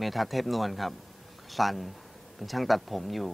เมทัศเทพนวลครับ ซัน เป็นช่างตัดผมอยู่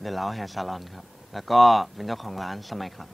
เด e l ล u แฮร์ซาลอนครับ แล้วก็เป็นเจ้าของร้านสมัยครับ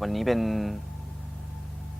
วันนี้เป็น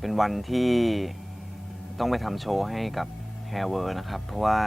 เป็นวันที่ต้องไปทำโชว์ให้กับ Hair w o r นะครับ เพราะว่า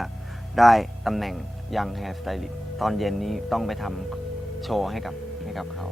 ได้ตำแหน่งยัง Hair Stylist ตอนเย็นนี้ต้องไปทำโชว์ให้กับให้กับเขา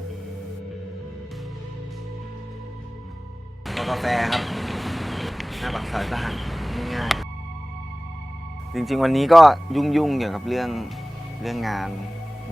กาแฟครับหน้าปากซอยบ้านง่ายๆจริงๆ วันนี้ก็ยุ่งๆเกี่ยวกับเรื่องเรื่องงาน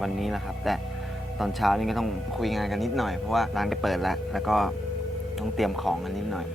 วันนี้แหละครับ แต่ตอนเช้านี่ก็ต้องคุยงานกันนิดหน่อยเพราะว่าร้านจะเปิดแล้ว แล้วก็ต้องเตรียมของกันนิดหน่อย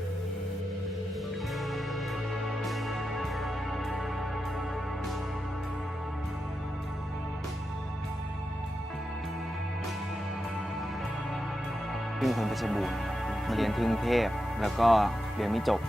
ขึ้นคนเพชรบูรณ์ มาเรียนที่กรุงเทพแล้วก็เรียนไม่จบ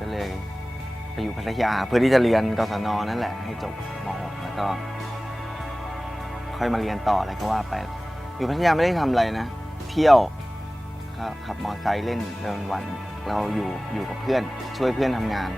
ก็เลยไปอยู่พัทยาเพื่อที่จะเรียนกศนนั่นแหละ ให้จบม .6 แล้วก็ ค่อยมาเรียนต่ออะไรก็ว่าไป อยู่พัทยาไม่ได้ทำอะไรนะ เที่ยวครับขับมอเตอร์ไซค์เล่นเดินวันเราอยู่อยู่กับเพื่อน ช่วยเพื่อนทำงาน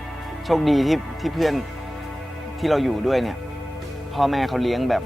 โชคดีที่ที่เพื่อนที่เราอยู่ด้วยเนี่ย พ่อแม่เขาเลี้ยงแบบ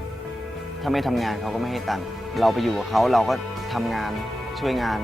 ถ้าไม่ทำงานเขาก็ไม่ให้ตังค์เราไปอยู่กับเขาเราก็ทำงานช่วยงาน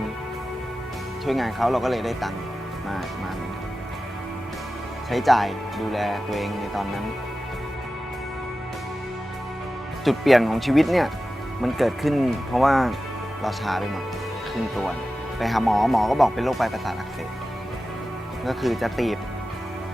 ช่วยงานเขาเราก็เลยได้ตังค์มามาใช้จ่ายดูแลตัวเองในตอนนั้น จุดเปลี่ยนของชีวิตเนี่ยมันเกิดขึ้น เพราะว่าเราชาไปหมดครึ่งตัว ไปหาหมอหมอก็บอกเป็นโรคปลายประสาทอักเสบก็คือจะตีบ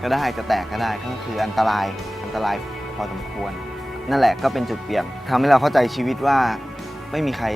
ก็ได้จะแตกก็ได้ก็คืออันตรายอันตรายพอสมควร นั่นแหละก็เป็นจุดเปลี่ยนทำให้เราเข้าใจชีวิตว่าไม่มีใคร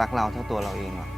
รักเราเท่าตัวเราเองหรอก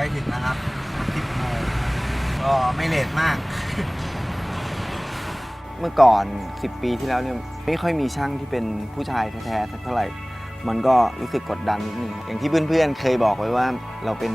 ล้ถึงแล้วครับ10โมงก็ไม่เลทมาก เมื่อก่อน 10 ปีที่แล้วเนี่ยไม่ค่อยมีช่างที่เป็นผู้ชายแท้ๆสักเท่าไหร่ มันก็รู้สึกกดดันนิดนึงอย่างที่เพื่อนๆเคยบอกไว้ว่าเราเป็น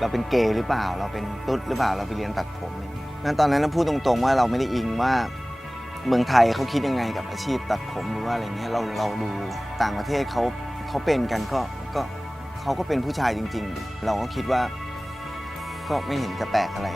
เราเป็นเกย์หรือเปล่า เราเป็นตุ๊ดหรือเปล่าเราไปเรียนตัดผมอะไรอย่างเงี้ยนั้นตอนนั้นนะพูดตรงๆว่าเราไม่ได้อิงว่าเมืองไทยเขาคิดยังไงกับอาชีพตัดผมหรือว่าอะไรเงี้ยเราเราดูต่างประเทศเขาเขาเป็นกันก็ก็เขาก็เป็นผู้ชายจริง ๆ เราก็คิดว่า ก็ไม่เห็นจะแปลกอะไร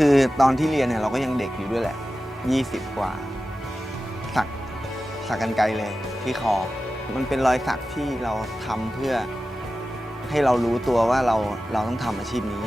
คือตอนที่เรียนเนี่ยเราก็ยังเด็กอยู่ด้วยแหละ 20 กว่า สักสักกันไกลเลยที่คอ มันเป็นรอยสักที่เราทำเพื่อให้เรารู้ตัวว่าเราเราต้องทำอาชีพนี้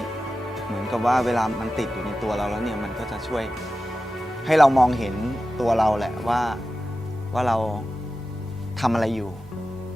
เหมือนกับว่าเวลามันติดอยู่ในตัวเราแล้วเนี่ยมันก็จะช่วย ให้เรามองเห็นตัวเราแหละว่าว่าเราทำอะไรอยู่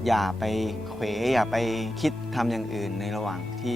อย่าไปเขวอย่าไปคิดทำอย่างอื่นในระหว่างที่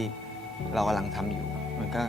เรากำลังทำอยู่ มันก็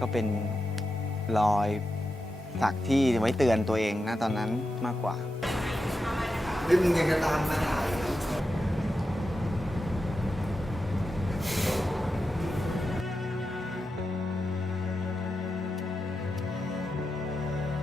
ก็เป็นรอยสักที่ไว้เตือนตัวเองนะตอนนั้นมากกว่านี่มึงยังจะตามมาถ่าย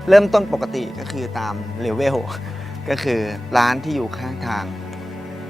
เริ่มต้นปกติก็คือตามเลเวลก็คือร้านที่อยู่ข้างทาง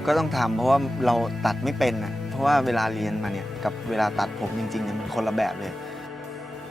ก็ต้องทำเพราะว่าเราตัดไม่เป็นนะเพราะว่าเวลาเรียนมาเนี่ยกับเวลาตัดผมจริงๆเนี่ยมันคนละแบบเลย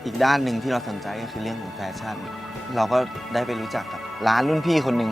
อีกด้านหนึ่งที่เราสนใจก็คือเรื่องของแฟชั่น เราก็ได้ไปรู้จักกับร้านรุ่นพี่คนหนึ่ง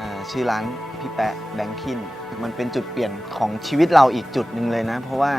อ่อชื่อร้านพี่แปะแบงคินมันเป็นจุดเปลี่ยนของชีวิตเราอีกจุดหนึ่งเลยนะ เพราะว่า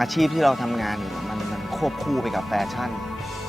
อาชีพที่เราทำงานอยู่เนี่ยมันมัน ควบคู่ไปกับแฟชั่น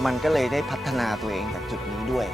มันก็เลยได้พัฒนาตัวเองจากจุดนี้ด้วย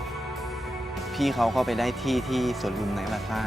พี่เขาก็ไปได้ที่ที่สวนลุมในบาซ่า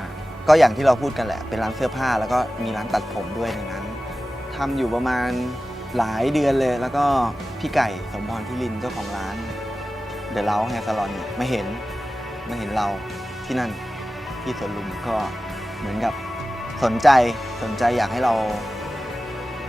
ก็อย่างที่เราพูดกันแหละ เป็นร้านเสื้อผ้าแล้วก็มีร้านตัดผมด้วยในนั้นทำอยู่ประมาณหลายเดือนเลย แล้วก็พี่ไก่สมพรพิรินเจ้าของร้านเดอะเล้าแฮร์ซาลอนเนี่ยมาเห็นมาเห็นเราที่นั่นที่สวนลุมก็เหมือนกับสนใจสนใจอยากให้เรา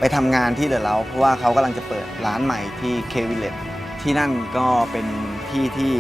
ไปทำงานที่เดอะเล้าเพราะว่าเขากำลังจะเปิดร้านใหม่ที่เควิเลตที่นั่นก็เป็นที่ที่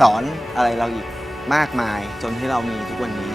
สอนอะไรเราอีกมากมายจนให้เรามีทุกวันนี้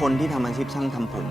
คนที่ทำอาชีพช่างทำผม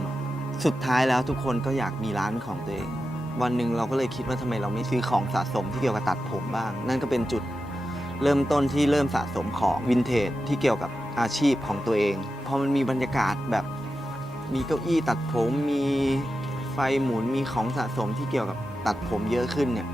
สุดท้ายแล้วทุกคนก็อยากมีร้านเป็นของตัวเอง วันหนึ่งเราก็เลยคิดว่าทำไมเราไม่ซื้อของสะสมที่เกี่ยวกับตัดผมบ้าง นั่นก็เป็นจุดเริ่มต้นที่เริ่มสะสมของวินเทจที่เกี่ยวกับอาชีพของตัวเอง พอมันมีบรรยากาศแบบ มีเก้าอี้ตัดผมมีไฟหมุนมีของสะสมที่เกี่ยวกับตัดผมเยอะขึ้นเนี่ย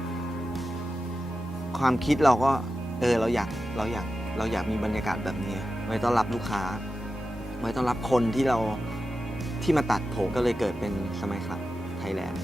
ความคิดเราก็ เออเราอยากเราอยากเราอยากมีบรรยากาศแบบนี้ ไว้ต้อนรับลูกค้า ไว้ต้อนรับคนที่เราที่มาตัดผมก็เลยเกิดเป็นสมัยครับไทยแลนด์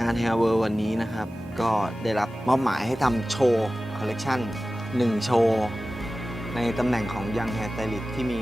งาน Hair World วันนี้นะครับ ก็ได้รับมอบหมายให้ทำโชว์คอลเลกชัน1 โชว์ ในตำแหน่งของ Young Hair Stylist ที่มี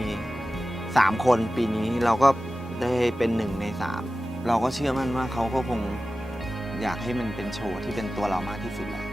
3 คนปีนี้เราก็ได้เป็นหนึ่งใน 3 เราก็เชื่อมั่นว่าเขาก็คงอยากให้มันเป็นโชว์ที่เป็นตัวเรามากที่สุดแหละ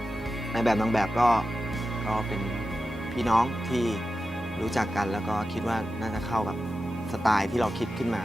ในแบบนางแบบก็ก็เป็นพี่น้องที่รู้จักกันแล้วก็คิดว่าน่าจะเข้ากับสไตล์ที่เราคิดขึ้นมา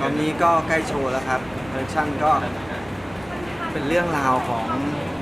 ตอนนี้ก็ใกล้โชว์แล้วครับ คอลเลคชันก็เป็นเรื่องราวของ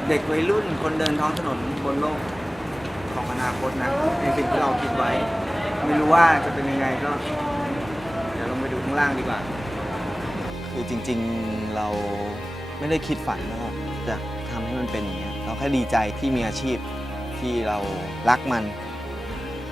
เด็กวัยรุ่น คนเดินท้องถนนบนโลกของอนาคตนะในสิ่งที่เราคิดไว้ ไม่รู้ว่าจะเป็นยังไงก็ เดี๋ยวลงไปดูข้างล่างดีกว่า คือจริง ๆเราไม่ได้คิดฝันว่าจะทำให้มันเป็นอย่างเงี้ยเราแค่ดีใจที่มีอาชีพที่เรารักมัน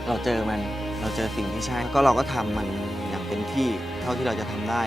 เราเจอมันเราเจอสิ่งที่ใช่ก็เราก็ทำมันอย่างเต็มที่เท่าที่เราจะทำได้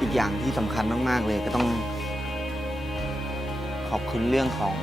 อีกอย่างที่สำคัญมาก ๆ เลยก็ต้อง ขอบคุณเรื่องของ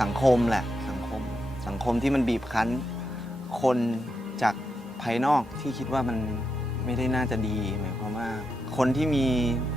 สังคมแหละ สังคม สังคมที่มันบีบคั้น คนจากภายนอกที่คิดว่ามันไม่ได้น่าจะดี หมายความว่า คนที่มี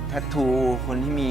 แทททู คนที่มี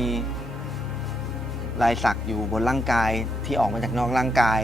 ลายสักอยู่บนร่างกายที่ออกมาจากนอกร่างกาย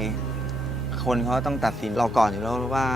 คนเขาต้องตัดสินเราก่อนอยู่แล้วว่า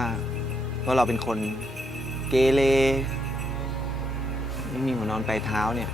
ว่าเราเป็นคนเกเร ไม่มีหัวนอนปลายเท้าเนี่ย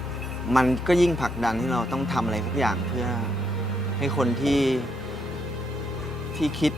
มันก็ยิ่งผลักดันให้เราต้องทำอะไรสักอย่างเพื่อให้คนที่ที่คิด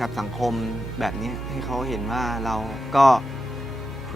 กับสังคมแบบนี้ให้เขาเห็นว่าเราก็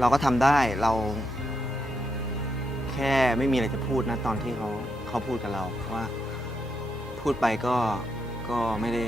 เราก็ทำได้เรา แค่ไม่มีอะไรจะพูดนะตอนที่เขาเขาพูดกับเราว่า พูดไปก็ก็ไม่ได้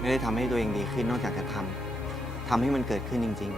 ไม่ได้ทำให้ตัวเองดีขึ้นนอกจากจะทำทำให้มันเกิดขึ้นจริง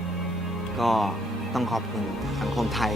ๆ ก็ ต้องขอบคุณสังคมไทย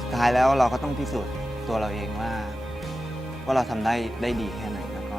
สุดท้ายแล้วเราก็ต้องพิสูจน์ตัวเราเองว่า ว่าเราทำได้ได้ดีแค่ไหนแล้วก็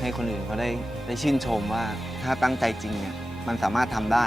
ให้คนอื่นเขาได้ได้ชื่นชมว่าถ้าตั้งใจจริงเนี่ยมันสามารถทำได้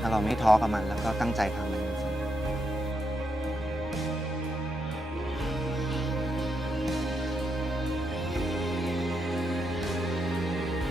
ถ้าเราไม่ท้อกับมันแล้วก็ตั้งใจทำมัน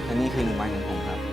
และนี่คือหนึ่งวันของผมครับ